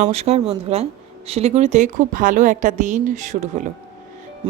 নমস্কার বন্ধুরা, শিলিগুড়িতে খুব ভালো একটা দিন শুরু হলো।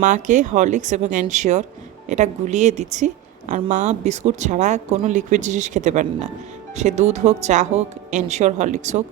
মাকে হরলিক্স এবং এনশিওর এটা গুলিয়ে দিচ্ছি, আর মা বিস্কুট ছাড়া কোনো লিকুইড জিনিস খেতে পারেন না। সে দুধ হোক, চা হোক, এনশিওর হরলিক্স হোক,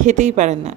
খেতেই পারেন না।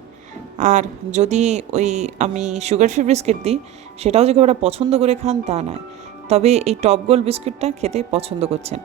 আর যদি ওই আমি সুগার ফ্রি বিস্কিট দিই, সেটাও যে ওরা পছন্দ করে খান তা নয়। তবে এই টপ গোল্ড বিস্কুটটা খেতে পছন্দ করছেন।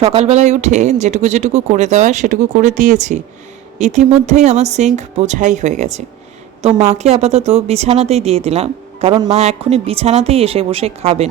সকালবেলায় উঠে যেটুকু যেটুকু করে দেওয়ার সেটুকু করে দিয়েছি। ইতিমধ্যেই আমার সিঙ্ক বোঝাই হয়ে গেছে। তো মাকে আপাতত বিছানাতেই দিয়ে দিলাম, কারণ মা এক্ষুনি বিছানাতেই এসে বসে খাবেন,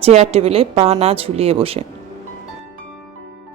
চেয়ার টেবিলে পা না ঝুলিয়ে বসে।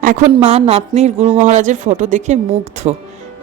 এখন মা নাতনির গুরু মহারাজের ফটো দেখে মুগ্ধ।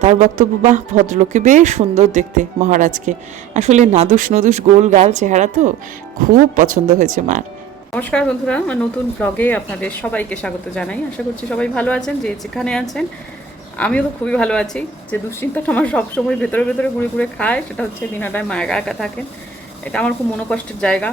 তার বক্তব্য, বাহ, ভদ্রলোককে বেশ সুন্দর দেখতে মহারাজকে। আসলে নাদুস নদুস গোল গাল চেহারা তো, খুব পছন্দ হয়েছে মার। নমস্কার বন্ধুরা, আমার নতুন ব্লগে আপনাদের সবাইকে স্বাগত জানাই। আশা করছি সবাই ভালো আছেন, যে যেখানে আছেন। আমিও তো খুবই ভালো আছি। যে দুশ্চিন্তাটা আমার সবসময় ভেতরে ভেতরে ঘুরে ঘুরে খায়, সেটা হচ্ছে দিনাটায় মা একা একা থাকেন। এটা আমার খুব মনোকষ্টের জায়গা।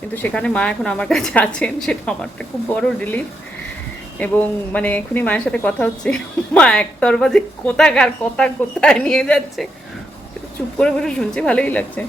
কিন্তু সেখানে মা এখন আমার কাছে আছেন, সেটা আমার একটা খুব বড় রিলিফ এবং মানে এখনই মায়ের সাথে কথা হচ্ছে, মা একতরফা যে কোথাকার কথা কোথায় নিয়ে যাচ্ছে। চুপ করে বসে শুনছি, ভালোই লাগছে।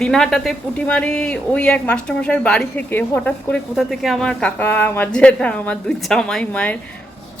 দিনহাটাতে পুটিমারি ওই এক মাস্টারমশাইয়ের বাড়ি থেকে হঠাৎ করে কোথা থেকে আমার কাকা, আমার জেঠা, আমার দুই জামাই মায়ের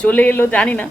চলে এলো, জানি না।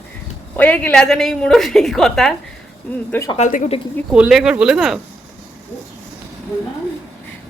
ওই আর কি লেজা নেই মুড়ো সেই কথা। তো সকাল থেকে উঠে কি কি করলে একবার বলে দাও।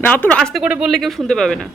না তো আস্তে করে বললে কেউ শুনতে পাবে না।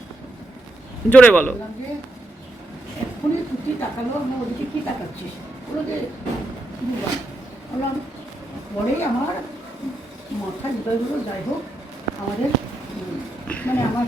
জোরে বলো। আমার যাই হোক, আমাদের মানে আমার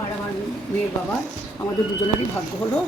আর আমার মেয়ের বাবা আমাদের দুজনেরই ভাগ্য হলো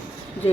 যে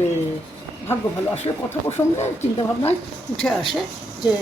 ভাগ্য ভালো। আসলে কথা প্রসঙ্গে চিন্তাভাবনায় উঠে আসে যে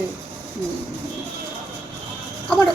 আমার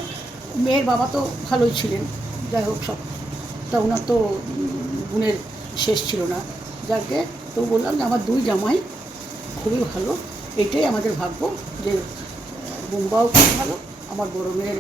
মেয়ের বাবা তো ভালোই ছিলেন। যাই হোক সব তা ওনার তো গুণের শেষ ছিল না। যাকে তো বললাম যে আমার দুই জামাই খুবই ভালো। এটাই আমাদের ভাগ্য যে বোম্বাও খুব ভালো। আমার বড় মেয়ের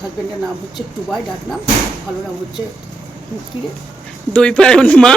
হাজব্যান্ডের নাম হচ্ছে টুবাই ডাক নাম। ভালো নাম হচ্ছে মুক্তিরে। দুই পায়ন মা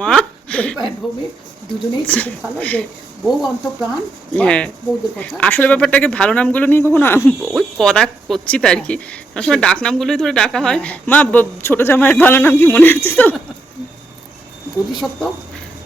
মা। দুই পায়ের ভূমি দুজনেই খুব ভালো যে বউ অন্তপ্রাণ হ্যাঁ। বউদের কথা। আসলে ব্যাপারটাকে ভালো নামগুলো নিয়ে কখনো ওই কদা করছি আর কি। সবসময় ডাক নামগুলোই ধরে ডাকা হয়। মা ব- ছোট জামাইয়ের ভালো নাম কি মনে আছে তো? বোধিসত্ত্ব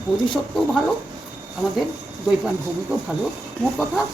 বোধিসত্ত্বও ভালো আমাদের দৈপান ভৌমিকও ভালো। মোট কথা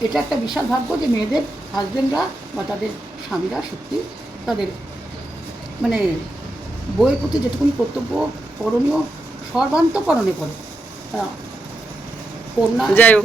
এটা একটা বিশাল ভাগ্য যে মেয়েদের হাজবেন্ডরা বা তাদের স্বামীরা সত্যি তাদের মানে বইয়ের প্রতি যেটুকুনি কর্তব্য করণীয় সর্বান্তকরণে করে। হ্যাঁ। যাই হোক।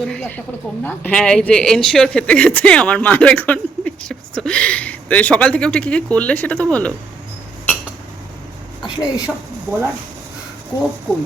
হ্যাঁ এই যে এনশিওর খেতে খেতে আমার মার এখন সুস্থ। তো সকাল থেকে উঠে কি কি করলে সেটা তো বলো। আসলে এইসব বলার স্কোপ কই?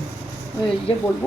যে বলব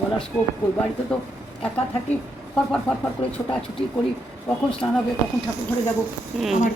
বলার স্কোপ কই? বাড়িতে তো একা থাকি ফরফর ফরফর করে ছোটাছুটি করি কখন স্নান হবে কখন ঠাকুর ঘরে যাব আমার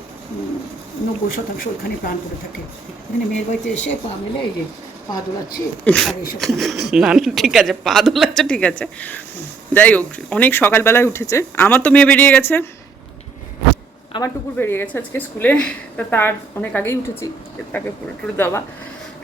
নব্বই শতাংশ ওখানে প্রাণ করে থাকে। এখানে মেয়ের বাড়িতে এসে পা মেলে এই যে পা দোলাচ্ছি না। না ঠিক আছে পা দোলাচ্ছে ঠিক আছে। যাই হোক, অনেক সকালবেলায় উঠেছে। আমার তো মেয়ে বেরিয়ে গেছে। আমার টুকুর বেরিয়ে গেছে আজকে স্কুলে। তা তার অনেক আগেই উঠেছি তাকে পুরো টুরো দেওয়া।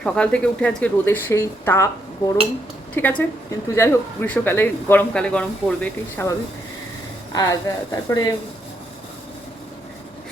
সকাল থেকে উঠে আজকে রোদের সেই তাপ, গরম, ঠিক আছে? কিন্তু যাই হোক, গ্রীষ্মকালে, গরমকালে গরম পড়বে, এটাই স্বাভাবিক। আর তারপরে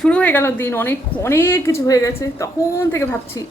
শুরু হয়ে গেল দিন, অনেক অনেক কিছু হয়ে গেছে। তখন থেকে ভাবছি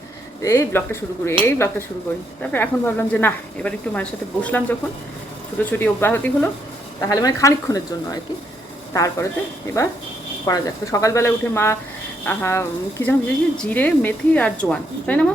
এই ব্লগটা শুরু করি এই ব্লগটা শুরু করি। তারপরে এখন ভাবলাম যে না এবার একটু মায়ের সাথে বসলাম যখন ছুটোছুটি অব্যাহতি হলো তাহলে মানে খানিকক্ষণের জন্য আর কি। তারপরেতে এবার করা যাক। তো সকালবেলায় উঠে মা কি যেন ভেজেছি জিরে মেথি আর জোয়ান তাই না মা?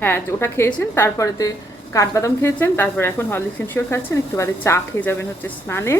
হ্যাঁ ওটা খেয়েছেন তারপরেতে কাঠবাদাম খেয়েছেন তারপরে এখন হরলিক্স ইনশিওর খাচ্ছেন একটু বাদে চা খেয়ে যাবেন হচ্ছে স্নানে।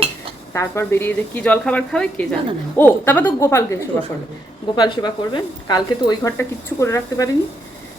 তারপর বেরিয়ে যে কি জল খাবার খাবে কে জানে। ও তারপর তো গোপালকে সেবা করবেন গোপাল সেবা করবেন। কালকে তো ওই ঘরটা কিচ্ছু করে রাখতে পারিনি।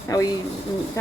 ওই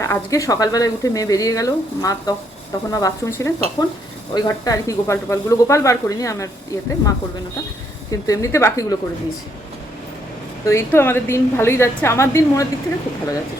আজকে সকালবেলায় উঠে মেয়ে বেরিয়ে গেল। মা তখ- তখন মা বাথরুমে ছিলেন, তখন ওই ঘরটা আর কি গোপাল টোপালগুলো, গোপাল বার করিনি আমার ইয়েতে, মা করবেন ওটা, কিন্তু এমনিতে বাকিগুলো করে দিয়েছি। তো এই তো আমাদের দিন ভালোই যাচ্ছে। আমার দিন মনের দিক থেকে খুব ভালো যাচ্ছে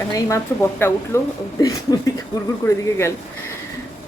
এখন এই মাত্র বরটা উঠল গুড়গুড় করে দিকে গেল।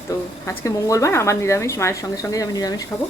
তো আজকে মঙ্গলবার, আমার নিরামিষ, মায়ের সঙ্গে সঙ্গেই আমি নিরামিষ খাব।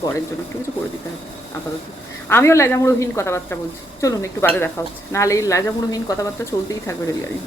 বরের জন্য একটু কিছু করে দিতে হবে, আপাতত। আমিও লাজামুড়োহীন কথাবার্তা বলছি। চলুন, একটু বাদে দেখা হচ্ছে। নাহলে এই লাজামুড়োহীন কথাবার্তা চলতেই থাকবে রেলগাড়ি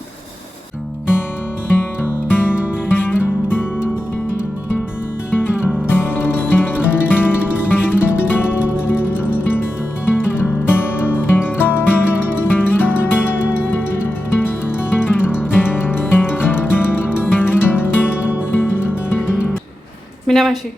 মিনামাসি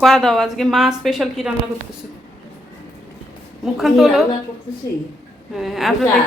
কয়া দাও, আজকে মা স্পেশাল কি রান্না করতেছে? মুখখান তো হলো। হ্যাঁ আপনারা।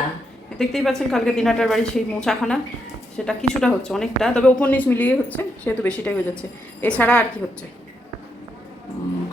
দেখতেই পাচ্ছেন কালকে দিনাটার বাড়ি সেই মোচাখানা সেটা কিছুটা হচ্ছে অনেকটা তবে ওপর নিচ মিলিয়ে হচ্ছে সেহেতু বেশিটাই হয়ে যাচ্ছে। এছাড়া আর কি হচ্ছে?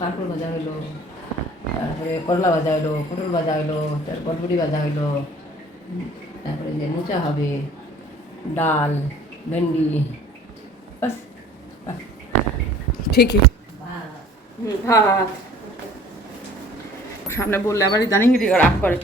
কাঁকড় ভাজা হইল তারপরে করলা ভাজা হইল পটল ভাজা হইল তারপর বটবটি ভাজা হইল তারপরে যে মোচা হবে ডাল ভেন্ডি ঠিকই। ভাত সামনে বললে আবার ইদানিং রাগ করে।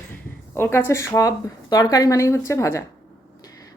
ওর কাছে সব তরকারি মানেই হচ্ছে ভাজা।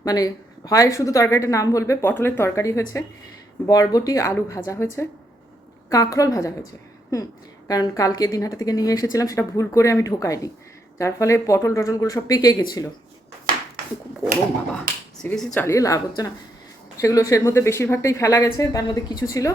মানে হয় শুধু তরকারিটার নাম বলবে, পটলের তরকারি হয়েছে, বরবটি, আলু ভাজা হয়েছে, কাঁকরোল ভাজা হয়েছে। হুম, কারণ কালকে দিনহাটা থেকে নিয়ে এসেছিলাম, সেটা ভুল করে আমি ঢোকাইনি। যার ফলে পটল টটলগুলো সব পেকে গেছিল। খুব গরম বাবা সিরিয়াসলি চালিয়ে লাভ হচ্ছে না। সেগুলো সের মধ্যে বেশিরভাগটাই ফেলা গেছে, তার মধ্যে কিছু ছিল।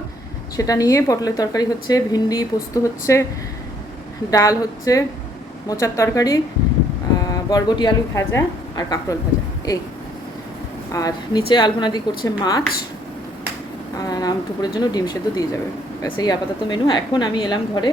সেটা নিয়ে পটলের তরকারি হচ্ছে, ভিন্ডি, পোস্ত হচ্ছে ডাল হচ্ছে মোচার তরকারি বরবটি আলু ভাজা আর কাঁকরোল ভাজা, এই। আর নিচে আলপনাদি করছে মাছ, আর আম টুকুরের জন্য ডিম সেদ্ধ দিয়ে যাবে। ব্যাস, এই আপাতত মেনু এখন আমি এলাম ঘরে।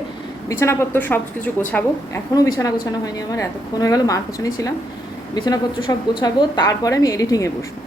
বিছানাপত্র সব কিছু গোছাবো। এখনও বিছানা গোছানো হয়নি আমার, এতক্ষণ হয়ে গেল, মার পেছনেই ছিলাম। বিছানাপত্র সব গোছাবো, তারপরে আমি এডিটিংয়ে বসবো।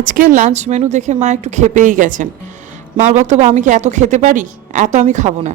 আজকে লাঞ্চ মেনু দেখে মা একটু খেপেই গেছেন। মার বক্তব্য, আমি কি এত খেতে পারি? এত আমি খাব না।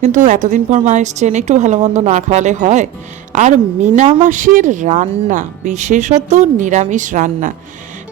কিন্তু এতদিন পর মা এসছেন, একটু ভালো মন্দ না খাওয়ালে হয়। আর মিনামাসির রান্না, বিশেষত নিরামিষ রান্না,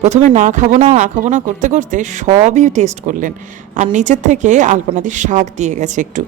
প্রথমে না খাব না না খাব না করতে করতে সবই টেস্ট করলেন। আর নিচের থেকে আলপনাদির শাক দিয়ে গেছে একটু।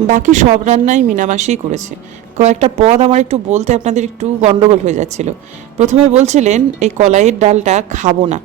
বাকি সব রান্নাই মিনামাসিই করেছে। কয়েকটা পদ আমার একটু বলতে আপনাদের একটু গন্ডগোল হয়ে যাচ্ছিল। প্রথমে বলছিলেন, এই কলাইয়ের ডালটা খাব না।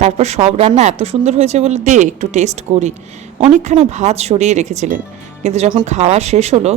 তারপর সব রান্না এত সুন্দর হয়েছে বলে দে একটু টেস্ট করি। অনেকখানা ভাত সরিয়ে রেখেছিলেন। কিন্তু যখন খাওয়া শেষ হলো,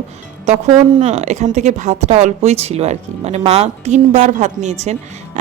তখন এখান থেকে ভাতটা অল্পই ছিল আর কি। মানে মা তিনবার ভাত নিয়েছেন,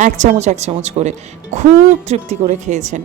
এক চামচ এক চামচ করে। খুব তৃপ্তি করে খেয়েছেন।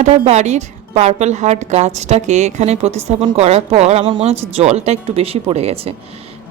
দিনহাটার বাড়ির পার্পল হার্ট গাছটাকে এখানে প্রতিস্থাপন করার পর আমার মনে হচ্ছে জলটা একটু বেশি পড়ে গেছে।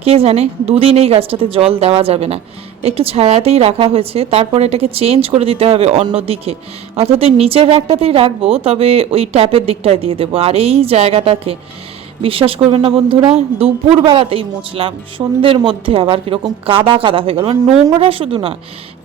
কে জানে, দুদিন এই গাছটাতে জল দেওয়া যাবে না। একটু ছায়াতেই রাখা হয়েছে, তারপর এটাকে চেঞ্জ করে দিতে হবে অন্য দিকে। অর্থাৎ নিচের রাগটাতেই রাখব, তবে ওই ট্যাপের দিকটায় দিয়ে দেবো। আর এই জায়গাটাকে বিশ্বাস করবেন না বন্ধুরা দুপুর বেলাতেই মুছলাম। সন্ধ্যের মধ্যে আবার কীরকম কাদা কাদা হয়ে গেল। মানে নোংরা শুধু না,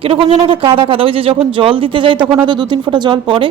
কীরকম যেন একটা কাদা কাদা ওই যে যখন জল দিতে যাই, তখন হয়তো দু তিন ফোঁটা জল পড়ে,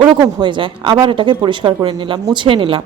ওরকম হয়ে যায়। আবার এটাকে পরিষ্কার করে নিলাম, মুছে নিলাম।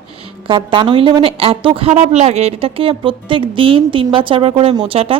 তা নইলে মানে এত খারাপ লাগে, এটাকে প্রত্যেক দিন তিনবার, চারবার করে মোচাটা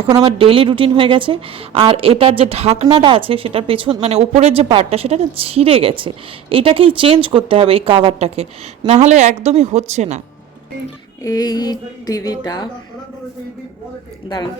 এখন আমার ডেলি রুটিন হয়ে গেছে। আর এটার যে ঢাকনাটা আছে, সেটার পেছন মানে ওপরের যে পার্টটা সেটা না ছিঁড়ে গেছে। এটাকেই চেঞ্জ করতে হবে এই কাভারটাকে নাহলে একদমই হচ্ছে না। এই টিভিটা, দাঁড়ান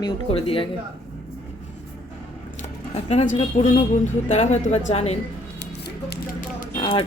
মিউট করে দিই আগে। আপনারা যারা পুরনো বন্ধু, তারা হয়তো বা জানেন, আর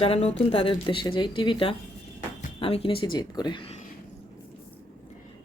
যারা নতুন, তাদের উদ্দেশ্যে যে এই টিভিটা আমি কিনেছি জেদ করে।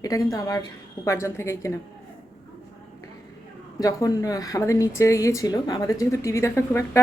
এটা কিন্তু আমার উপার্জন থেকেই কেনা। যখন আমাদের নিচে ইয়ে ছিল, আমাদের যেহেতু টিভি দেখা খুব একটা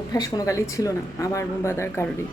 অভ্যাস কোনো কালেই ছিল না, আমার বাদার কারোরই।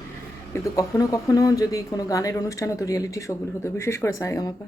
কিন্তু কখনো কখনো যদি কোনো গানের অনুষ্ঠান হতো রিয়েলিটি শোগুলো হতো, বিশেষ করে সারেগামাপা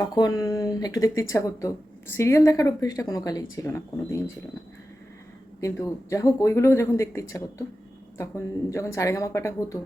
তখন একটু দেখতে ইচ্ছা করতো। সিরিয়াল দেখার অভ্যেসটা কোনো কালেই ছিল না, কোনো দিন ছিল না। কিন্তু যা হোক, ওইগুলো যখন দেখতে ইচ্ছা করতো, তখন যখন সারেগামাপাটা হতো,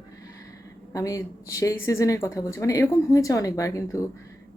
আমি সেই সিজনের কথা বলছি। মানে এরকম হয়েছে অনেকবার, কিন্তু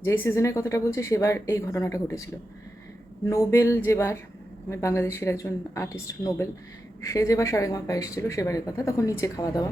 যেই সিজনের কথাটা বলছি, সেবার এই ঘটনাটা ঘটেছিল। নোবেল যেবার, আমি বাংলাদেশের একজন আর্টিস্ট নোবেল, সে যেবার সারেগামাপা এসেছিল, সেবারের কথা, তখন নিচে খাওয়া দাওয়া।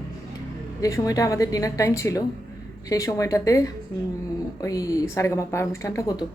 যে সময়টা আমাদের ডিনার টাইম ছিল, সেই সময়টাতে ওই সারেগামাপা অনুষ্ঠানটা হতো।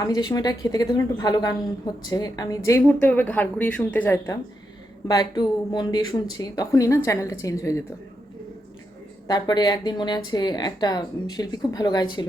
আমি যে সময়টা খেতে খেতে ধরুন একটু ভালো গান হচ্ছে, আমি যেই মুহূর্তে ভাবে ঘাড় ঘুরিয়ে শুনতে যাইতাম বা একটু মন দিয়ে শুনছি, তখনই না চ্যানেলটা চেঞ্জ হয়ে যেত। তারপরে একদিন মনে আছে একটা শিল্পী খুব ভালো গাইছিল।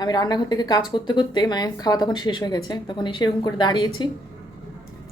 আমি রান্নাঘর থেকে কাজ করতে করতে মানে খাওয়া তখন শেষ হয়ে গেছে, তখন এসে এরকম করে দাঁড়িয়েছি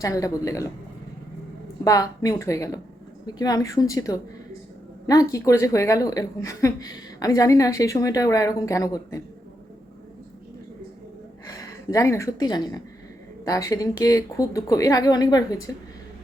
চ্যানেলটা বদলে গেল বা মিউট হয়ে গেল। কিংবা আমি শুনছি তো? না, কি করে যে হয়ে গেল? এরকম। আমি জানি না সেই সময়টা ওরা এরকম কেন করতেন জানি না, সত্যি জানি না। তা সেদিনকে খুব দুঃখ, এর আগে অনেকবার হয়েছে।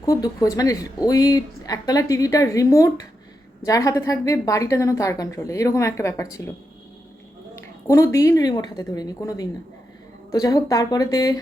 খুব দুঃখ হয়েছে। মানে ওই একতলা টিভিটার রিমোট যার হাতে থাকবে, বাড়িটা যেন তার কন্ট্রোলে এরকম একটা ব্যাপার ছিল। কোনো দিন রিমোট হাতে ধরিনি কোনো দিন না। তো যাই হোক, তারপরেতে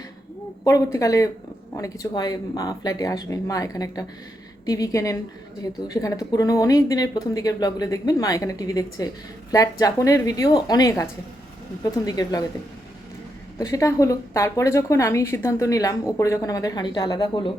পরবর্তীকালে অনেক কিছু হয়। মা ফ্ল্যাটে আসবেন, মা এখানে একটা টিভি কেনেন, যেহেতু সেখানে তো পুরনো অনেক দিনের প্রথম দিকের ব্লগগুলো দেখবেন, মা এখানে টিভি দেখছে। ফ্ল্যাট যাপনের ভিডিও অনেক আছে প্রথম দিকের ব্লগেতে। তো সেটা হলো, তারপরে যখন আমি সিদ্ধান্ত নিলাম ওপরে যখন আমাদের হাঁড়িটা আলাদা হলো,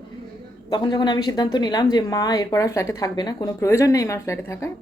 তখন যখন আমি সিদ্ধান্ত নিলাম যে মা এরপর আর ফ্ল্যাটে থাকবে না, কোনো প্রয়োজন নেই মার ফ্ল্যাটে থাকার,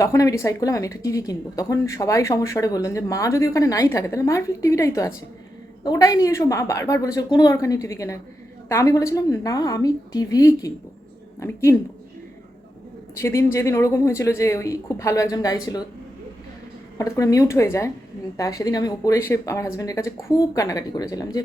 তখন আমি ডিসাইড করলাম আমি একটা টিভি কিনবো। তখন সবাই সমস্যারে বললেন যে মা যদি ওখানে নাই থাকে, তাহলে মার টিভিটাই তো আছে। তো ওটাই নিয়ে এসো, মা বারবার বলেছিল, কোনো দরকার নেই টিভি কেনার। তা আমি বলেছিলাম, না, আমি টিভিই কিনবো। আমি কিনবো। সেদিন যেদিন ওরকম হয়েছিল যে ওই খুব ভালো একজন গাই ছিল, হঠাৎ করে মিউট হয়ে যায়। তা সেদিন আমি উপরে এসে আমার হাজব্যান্ডের কাছে খুব কান্নাকাটি করেছিলাম যে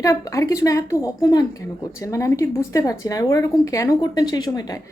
এটা আর কিছু না, এত অপমান কেন করছেন? মানে আমি ঠিক বুঝতে পারছি না, আর ওরা এরকম কেন করতেন সেই সময়টায়?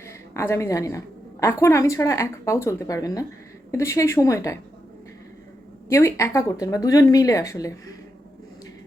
আজ আমি জানি না। এখন আমি ছাড়া এক পাও চলতে পারবেন না। কিন্তু সেই সময়টায় কেউই একা করতেন বা দুজন মিলে আসলে।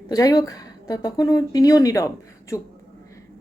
তো যাই হোক, তা তখনও তিনিও নীরব, চুপ।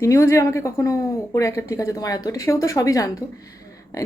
তিনিও যে আমাকে কখনো উপরে একটা ঠিক আছে তোমার এত, এটা সেও তো সবই জানতো।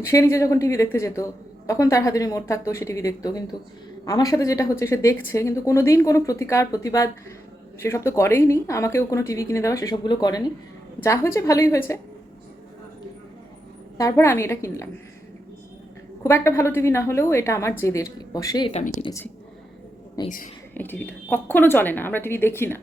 সে নিজে যখন টিভি দেখতে যেত, তখন তার হাতে রিমোট থাকতো, সে টিভি দেখতো। কিন্তু আমার সাথে যেটা হচ্ছে, সে দেখছে, কিন্তু কোনো দিন কোনো প্রতিকার, প্রতিবাদ সেসব তো করেই নি আমাকেও কোনো টিভি কিনে দেওয়া সেসবগুলো করেনি। যা হয়েছে, ভালোই হয়েছে। তারপর আমি এটা কিনলাম। খুব একটা ভালো টিভি না হলেও এটা আমার জেদের বসে, এটা আমি কিনেছি। এই এই টিভিটা কখনো চলে না, আমরা টিভি দেখি না।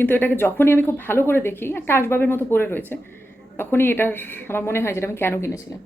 কিন্তু এটাকে যখনই আমি খুব ভালো করে দেখি, একটা আসবাবের মতো পড়ে রয়েছে, তখনই এটার আমার মনে হয় যেটা আমি কেন কিনেছিলাম।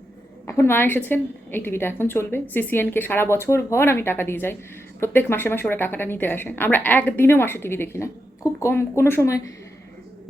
এখন মা এসেছেন, এই টিভিটা এখন চলবে। সিসিএনকে সারা বছর ভর আমি টাকা দিয়ে যাই। প্রত্যেক মাসে মাসে ওরা টাকাটা নিতে আসে। আমরা একদিনও মাসে টিভি দেখি না। খুব কম, কোনো সময়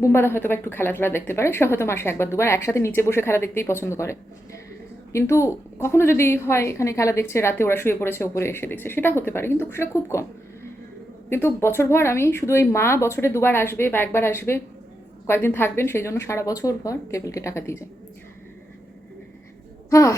বুম্বাদা হয়তো বা একটু খেলাধুলা দেখতে পারে, সে হয়তো মাসে একবার, দুবার একসাথে নিচে বসে খেলা দেখতেই পছন্দ করে। কিন্তু কখনো যদি হয়, এখানে খেলা দেখছে, রাতে ওরা শুয়ে পড়েছে, ওপরে এসে দেখছে, সেটা হতে পারে, কিন্তু সেটা খুব কম। কিন্তু বছরভর আমি শুধু এই মা বছরে দুবার আসবে বা একবার আসবে, কয়েকদিন থাকবেন, সেই জন্য সারা বছর ভর কেবলকে টাকা দিয়ে যায় হ্যাঁ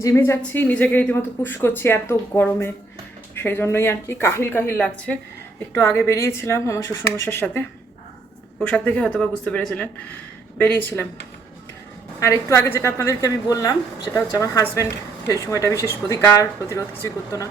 জিমে যাচ্ছি, নিজেকে রীতিমতো পুশ করছি এত গরমে, সেই জন্যই আর কি কাহিল কাহিল লাগছে। একটু আগে বেরিয়েছিলাম আমার শ্বশুরমশার সাথে। পোশাক দেখে হয়তো বা বুঝতে পেরেছিলেন, বেরিয়েছিলাম। আর একটু আগে যেটা আপনাদেরকে আমি বললাম, সেটা হচ্ছে আমার হাজব্যান্ড সেই সময়টা বিশেষ প্রতিকার, প্রতিরোধ কিছুই করতো না।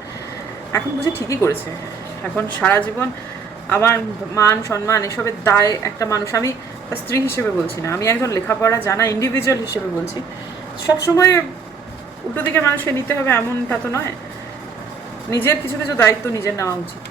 এখন বুঝি ঠিকই করেছে। এখন সারা জীবন আমার মান, সম্মান এসবের দায় একটা মানুষ। আমি তার স্ত্রী হিসেবে বলছি না, আমি একজন লেখাপড়া জানা ইন্ডিভিজুয়াল হিসেবে বলছি। সবসময় উল্টো দিকে মানুষকে নিতে হবে এমনটা তো নয়। নিজের কিছু কিছু দায়িত্ব নিজের নেওয়া উচিত।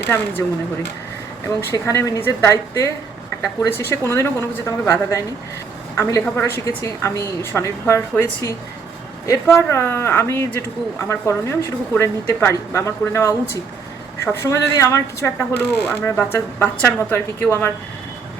এটা আমি নিজে মনে করি। এবং সেখানে আমি নিজের দায়িত্বে একটা করেছি। সে কোনোদিনও কোনো কিছুতে আমাকে বাধা দেয়নি। আমি লেখাপড়া শিখেছি, আমি স্বনির্ভর হয়েছি। এরপর আমি যেটুকু আমার করণীয়, আমি সেটুকু করে নিতে পারি বা আমার করে নেওয়া উচিত। সবসময় যদি আমার কিছু একটা হলো, আমরা বাচ্চা, বাচ্চার মতো আর কি কেউ আমার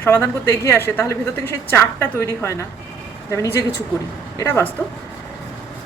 সমাধান করতে এগিয়ে আসে, তাহলে ভেতর থেকে সেই চাপটা তৈরি হয় না যে আমি নিজে কিছু করি। এটা বাস্তব।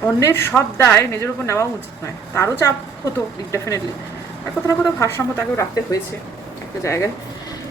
অন্যের সব দায় নিজের উপর নেওয়া উচিত নয়। তারও চাপ হতো ডেফিনেটলি আর কোথাও না কোথাও ভারসাম্য তাকেও রাখতে হয়েছে একটা জায়গায়।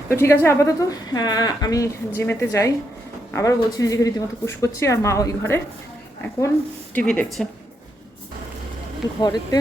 তো ঠিক আছে, আপাতত আমি জিমেতে যাই। আবার বলছি, নিজেকে রীতিমতো পুশ করছি আর মা ওই ঘরে। এখন টিভি দেখছেন ঘরেতে,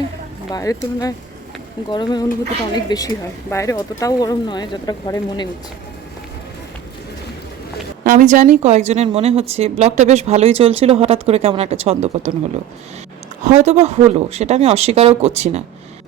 বাইরের তুলনায় গরমের অনুভূতিটা অনেক বেশি হয়। বাইরে অতটাও গরম নয়, যতটা ঘরে মনে হচ্ছে। আমি জানি কয়েকজনের মনে হচ্ছে, ব্লগটা বেশ ভালোই চলছিল, হঠাৎ করে কেমন একটা ছন্দপতন হলো। হয়তো বা হলো, সেটা আমি অস্বীকারও করছি না।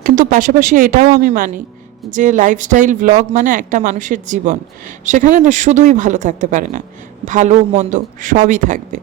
কিন্তু পাশাপাশি এটাও আমি মানি যে লাইফস্টাইল ব্লগ মানে একটা মানুষের জীবন। সেখানে না শুধুই ভালো থাকতে পারে না, ভালো, মন্দ সবই থাকবে।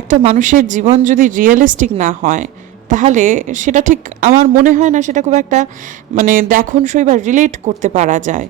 একটা মানুষের জীবন যদি রিয়েলিস্টিক না হয়, তাহলে সেটা ঠিক আমার মনে হয় না সেটা খুব একটা মানে দেখনসই বা রিলেট করতে পারা যায়।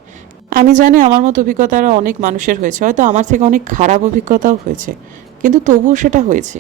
আমি জানি আমার মতো অভিজ্ঞতা অনেক মানুষের হয়েছে, হয়তো আমার থেকে অনেক খারাপ অভিজ্ঞতাও হয়েছে, কিন্তু তবুও সেটা হয়েছে।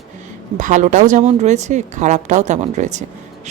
ভালোটাও যেমন রয়েছে, খারাপটাও তেমন রয়েছে,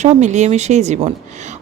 সব মিলিয়ে মিশিয়েই জীবন।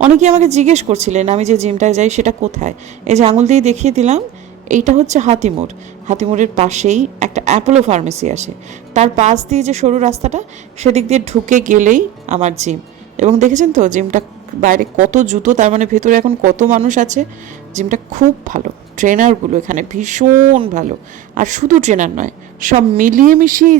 অনেকেই আমাকে জিজ্ঞেস করছিলেন, আমি যে জিমটায় যাই সেটা কোথায়? এই যে আঙুল দিয়ে দেখিয়ে দিলাম এইটা হচ্ছে হাতিমোড়। হাতিমোড়ের পাশেই একটা অ্যাপোলো ফার্মেসি আসে তার পাশ দিয়ে যে সরু রাস্তাটা, সেদিক দিয়ে ঢুকে গেলেই আমার জিম। এবং দেখেছেন তো, জিমটা বাইরে কত জুতো, তার মানে ভেতরে এখন কত মানুষ আছে। জিমটা খুব ভালো। ট্রেনারগুলো এখানে ভীষণ ভালো। আর শুধু ট্রেনার নয়, সব মিলিয়ে মিশিয়ে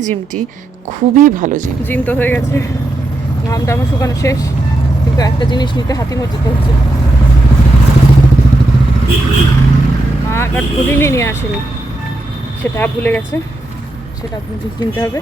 জিমটি খুবই ভালো জিম। জিম তো হয়ে গেছে। ঘাম টামা শুকানো শেষ। কিন্তু একটা জিনিস নিতে হাতি মজ্জিত হচ্ছে। কাঠ পুদিনই নিয়ে আসেনি। সেটা ভুলে গেছে। সেটা বুঝে কিনতে হবে।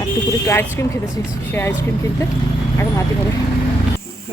আর টুকুর একটু আইসক্রিম খেতে চেয়েছি সে আইসক্রিম কিনতে। এখন হাতি হবে।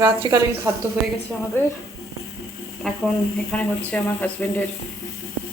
রাত্রিকালীন খাদ্য হয়ে গেছে আমাদের। এখন এখানে হচ্ছে আমার হাজব্যান্ডের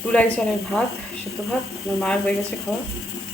তুলাই চালের ভাত, সেদ্ধ ভাত, আমার মায়ের হয়ে গেছে খাওয়া।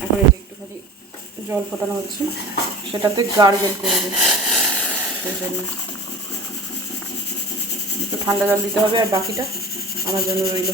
এখন এটা একটুখানি জল ফোটানো হচ্ছে। সেটাতে গার্গেল করবে সেই জন্য একটু ঠান্ডা জল দিতে হবে আর বাকিটা আমার জন্য রইল।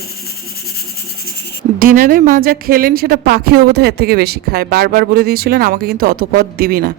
ডিনারে মা যা খেলেন সেটা পাখিও বোধহয় এর থেকে বেশি খায়। বারবার বলে দিয়েছিলেন, আমাকে কিন্তু অত পদ দিবি না।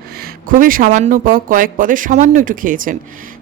খুবই সামান্য পদ, কয়েক পদের সামান্য একটু খেয়েছেন।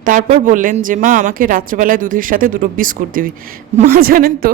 তারপর বললেন যে, মা, আমাকে রাত্রেবেলায় দুধের সাথে দুটো বিস্কুট দিবি। মা জানেন তো,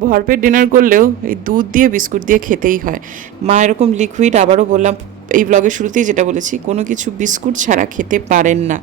ভরপেট ডিনার করলেও এই দুধ দিয়ে বিস্কুট দিয়ে খেতেই হয়। মা এরকম লিকুইড আবারও বললাম, এই ব্লগের শুরুতেই যেটা বলেছি, কোনো কিছু বিস্কুট ছাড়া খেতে পারেন না।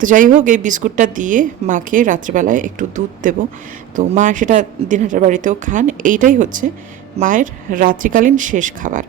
তো যাই হোক, এই বিস্কুটটা দিয়ে মাকে রাত্রেবেলায় একটু দুধ দেব। তো মা সেটা দিনহাটার বাড়িতেও খান। এইটাই হচ্ছে মায়ের রাত্রিকালীন শেষ খাবার।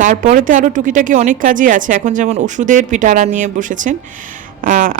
তারপরেতে আরও টুকিটাকি অনেক কাজই আছে। এখন যেমন ওষুধের পিটারা নিয়ে বসেছেন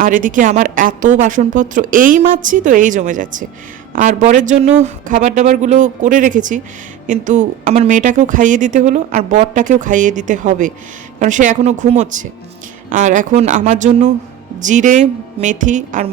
আর এদিকে আমার এত বাসনপত্র, এই মাছি তো এই জমে যাচ্ছে। আর বরের জন্য খাবার দাবারগুলো করে রেখেছি, কিন্তু আমার মেয়েটাকেও খাইয়ে দিতে হলো আর বরটাকেও খাইয়ে দিতে হবে, কারণ সে এখনও ঘুমোচ্ছে। আর এখন আমার জন্য জিরে, মেথি আর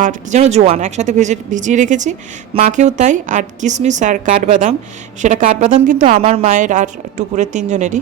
আর কি যেন জোয়ান, একসাথে ভেজে, ভিজিয়ে রেখেছি। মাকেও তাই, আর কিশমিশ আর কাঠবাদাম। সেটা কাঠবাদাম কিন্তু আমার মায়ের আর টুকুরের তিনজনেরই।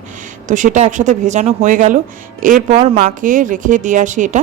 তো সেটা একসাথে ভেজানো হয়ে গেল। এরপর মাকে রেখে দিয়ে আসি এটা।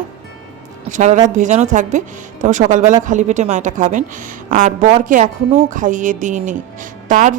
সারা রাত ভেজানো থাকবে। তারপর সকালবেলা খালি পেটে মা এটা খাবেন। আর বরকে এখনও খাইয়ে দিইনি। তার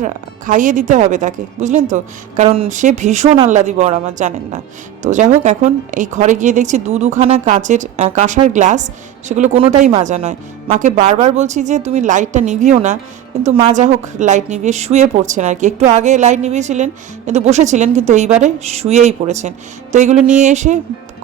খাইয়ে দিতে হবে তাকে, বুঝলেন তো? কারণ সে ভীষণ আহ্লাদি বর, আমার জানেন না। তো যাই হোক, এখন এই ঘরে গিয়ে দেখছি দু দুখানা কাঁচের কাঁসার গ্লাস, সেগুলো কোনোটাই মাজা নয়। মাকে বারবার বলছি যে, তুমি লাইটটা নিভিও না। কিন্তু মা যা হোক, লাইট নিভিয়ে শুয়ে পড়ছেন আর কি। একটু আগে লাইট নিভিয়েছিলেন, কিন্তু বসেছিলেন, কিন্তু এইবারে শুয়েই পড়েছেন। তো এগুলো নিয়ে এসে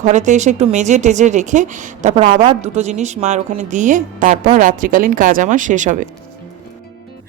ঘরেতে এসে একটু মেজে টেজে রেখে, তারপর আবার দুটো জিনিস মার ওখানে দিয়ে, তারপর রাত্রিকালীন কাজ আমার শেষ হবে।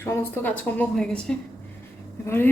সমস্ত কাজকর্ম হয়ে গেছে। এবারে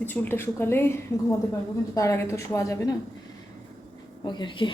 এই চুলটা শুকালে ঘুমাতে পারব, কিন্তু তার আগে তো শোয়া যাবে না। ওকে আর কি।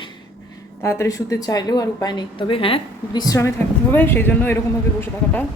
তাড়াতাড়ি শুতে চাইলেও আর উপায় নেই। তবে হ্যাঁ বিশ্রামে থাকতে হবে সেই জন্য এরকমভাবে বসে থাকাটা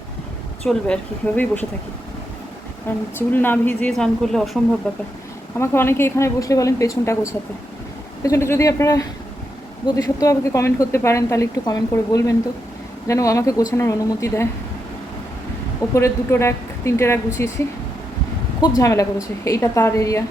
চলবে আর কি। এভাবেই বসে থাকি। কারণ চুল না ভিজিয়ে স্নান করলে অসম্ভব ব্যাপার। আমাকে অনেকে এখানে বসলে বলেন পেছনটা গোছাতে। পেছনটা যদি আপনারা বোধিসত্ত্ববাবুকে কমেন্ট করতে পারেন, তাহলে একটু কমেন্ট করে বলবেন তো, যেন আমাকে গোছানোর অনুমতি দেয়। ওপরের দুটো র্যাক তিনটে র্যাক গুছিয়েছি। খুব ঝামেলা করেছে। এইটা তার এরিয়া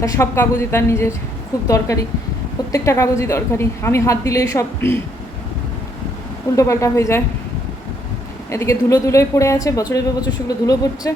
তার সব কাগজই তার নিজের। খুব দরকারি। প্রত্যেকটা কাগজই দরকারি। আমি হাত দিলেই সব উল্টোপাল্টা হয়ে যায়। এদিকে ধুলো ধুলোই পড়ে আছে। বছরের পর বছর সেগুলো ধুলো পড়ছে।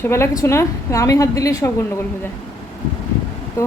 সেবেলা কিছু না, আমি হাত দিলেই সব গণ্ডগোল হয়ে যায়। তো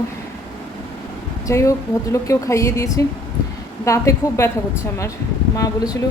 যাই হোক, ভদ্রলোককেও খাইয়ে দিয়েছি। দাঁতে খুব ব্যথা করছে আমার। মা বলেছিল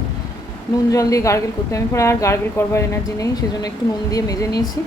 নুন জল দিয়ে গার্গেল করতে। আমি পরে আর গার্গেল করবার এনার্জি নেই, সেজন্য একটু নুন দিয়ে মেজে নিয়েছি।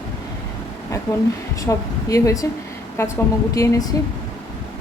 এখন সব ইয়ে হয়েছে, কাজকর্ম গুটিয়ে এনেছি,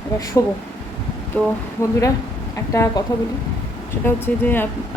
এবার শোবো। তো বন্ধুরা, একটা কথা বলি, সেটা হচ্ছে যে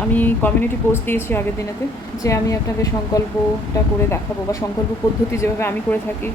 আমি কমিউনিটি পোস্ট দিয়েছি আগের দিনেতে, যে আমি আপনাদের সংকল্পটা করে দেখাবো, বা সংকল্প পদ্ধতি যেভাবে আমি করে থাকি,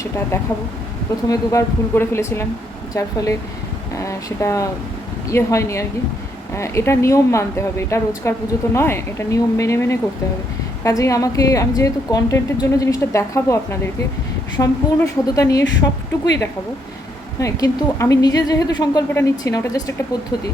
সেটা দেখাবো। প্রথমে দুবার ভুল করে ফেলেছিলাম, যার ফলে সেটা ইয়ে হয়নি আর কি। এটা নিয়ম মানতে হবে, এটা রোজকার পুজো তো নয়, এটা নিয়ম মেনে মেনে করতে হবে। কাজেই আমাকে, আমি যেহেতু কন্টেন্টের জন্য জিনিসটা দেখাবো আপনাদেরকে, সম্পূর্ণ সততা নিয়ে সবটুকুই দেখাবো। হ্যাঁ কিন্তু আমি নিজে যেহেতু সংকল্পটা নিচ্ছি না, ওটা জাস্ট একটা পদ্ধতি,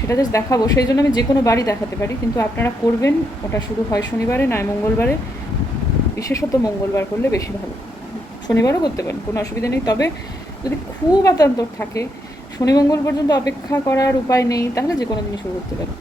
সেটা জাস্ট দেখাবো, সেই জন্য আমি যে কোনো বাড়ি দেখাতে পারি, কিন্তু আপনারা করবেন, ওটা শুধু হয় শনিবারে নয় মঙ্গলবারে, বিশেষত মঙ্গলবার করলে বেশি ভালো। শনিবারও করতে পারেন, কোনো অসুবিধা নেই, তবে যদি খুব আতান্তর থাকে শনি মঙ্গল পর্যন্ত অপেক্ষা করার উপায় নেই, তাহলে যে কোনো দিনই শুরু করতে পারেন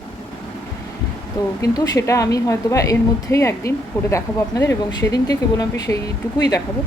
তো কিন্তু সেটা আমি হয়তো বা এর মধ্যেই একদিন করে দেখাবো আপনাদের এবং সেদিনকে কেবল আমি সেইটুকুই দেখাবো।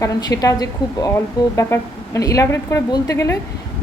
কারণ সেটা যে খুব অল্প ব্যাপার মানে ইলাবোরেট করে বলতে গেলে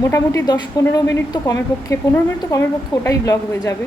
মোটামুটি দশ পনেরো মিনিট তো কমের পক্ষে, পনেরো মিনিট তো কমের পক্ষে ওটাই ব্লগ হয়ে যাবে।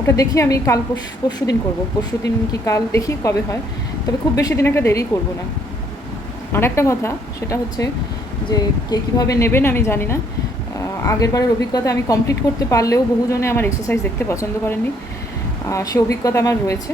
ওটা দেখি আমি কাল পরশু দিন করব। পরশু দিন কি কাল দেখি কবে হয়। তবে খুব বেশি দিন একটা দেরি করব না। আর একটা কথা, সেটা হচ্ছে যে কে কীভাবে নেবেন আমি জানি না। আগেরবারের অভিজ্ঞতা আমি কমপ্লিট করতে পারলেও বহুজনে আমার এক্সারসাইজ দেখতে পছন্দ করেননি। সে অভিজ্ঞতা আমার রয়েছে।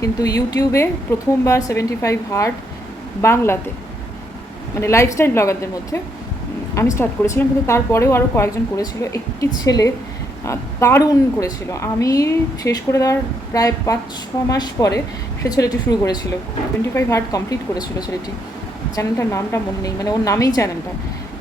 কিন্তু ইউটিউবে প্রথমবার সেভেন্টি ফাইভ হার্ট বাংলাতে মানে লাইফস্টাইল ব্লগারদের মধ্যে আমি স্টার্ট করেছিলাম। কিন্তু তারপরেও আরও কয়েকজন করেছিল। একটি ছেলে দারুণ করেছিল। আমি শেষ করে দেওয়ার প্রায় পাঁচ ছ মাস পরে সে ছেলেটি শুরু করেছিল। টোয়েন্টি ফাইভ হার্ট কমপ্লিট করেছিল ছেলেটি। চ্যানেলটার নামটা মনে নেই মানে ওর নামেই চ্যানেলটা।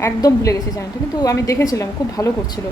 একদম ভুলে গেছি চ্যানেলটা, কিন্তু আমি দেখেছিলাম, খুব ভালো করছিল।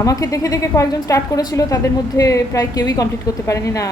আমাকে দেখে দেখে কয়েকজন স্টার্ট করেছিল, তাদের মধ্যে প্রায় কেউই কমপ্লিট করতে পারেনি না।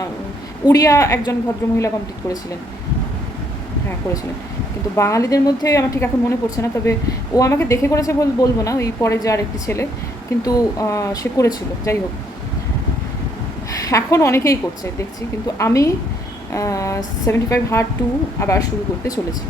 উড়িয়া একজন ভদ্রমহিলা কমপ্লিট করেছিলেন। হ্যাঁ করেছিলেন। কিন্তু বাঙালিদের মধ্যে আমার ঠিক এখন মনে পড়ছে না, তবে ও আমাকে দেখে করেছে বল, বলব না ওই পরে যার একটি ছেলে, কিন্তু সে করেছিল, যাই হোক। এখন অনেকেই করছে, দেখছি, কিন্তু আমি সেভেন্টি ফাইভ হার্ট টু আবার শুরু করতে চলেছি।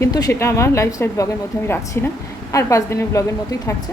কিন্তু সেটা আমার লাইফস্টাইল ব্লগের মধ্যে আমি রাখছি না। আর পাঁচ দিনের ব্লগের মতোই থাকছে।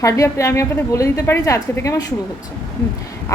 হার্ডলি আপনি আমি আপনাদের বলে দিতে পারি যে আজকে থেকে আমার শুরু হচ্ছে।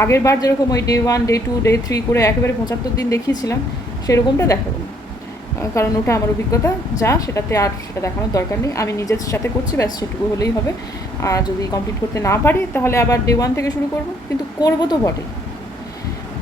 আগের বার যেরকম ওই day one day two day three করে একেবারে পঁচাত্তর দিন দেখিয়েছিলাম, সেরকমটা দেখাবো না। কারণ ওটা আমার অভিজ্ঞতা, যা সেটাতে আর সেটা দেখানোর দরকার নেই। আমি নিজের সাথে করছি, ব্যাস সেটুকু হলেই হবে। আর যদি কমপ্লিট করতে না পারি, তাহলে আবার ডে ওয়ান থেকে শুরু করব। কিন্তু করব তো বটেই।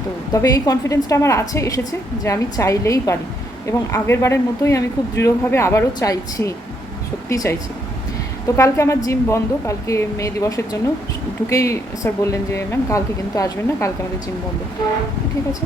তো তবে এই কনফিডেন্সটা আমার আছে, এসেছে যে আমি চাইলেই পারি। এবং আগের বারের মতোই আমি খুব দৃঢ়ভাবে আবারও চাইছি, সত্যিই চাইছি। তো কালকে আমার জিম বন্ধ, কালকে মে দিবসের জন্য। ঢুকেই স্যার বললেন যে, ম্যাম, কালকে কিন্তু আসবেন না, কালকে আমাদের জিম বন্ধ। ঠিক আছে।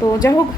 তো যাই হোক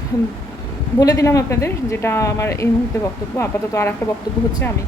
বলে দিলাম আপনাদের যেটা আমার এই মুহূর্তে বক্তব্য। আপাতত আর একটা বক্তব্য হচ্ছে, আমি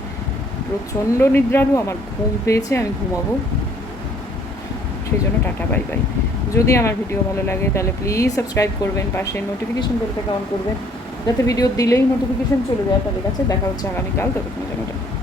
প্রচণ্ড নিদ্রালু, আমার ঘুম পেয়েছে, আমি ঘুমাবো। সেই জন্য টাটা, বাই বাই। যদি আমার ভিডিও ভালো লাগে, তাহলে প্লিজ সাবস্ক্রাইব করবেন, পাশে নোটিফিকেশন বেলটাকে অন করবেন। যাতে ভিডিও দিলেই নোটিফিকেশন চলে যায় তাদের কাছে দেখা হচ্ছে আগামীকাল তবে জন্য।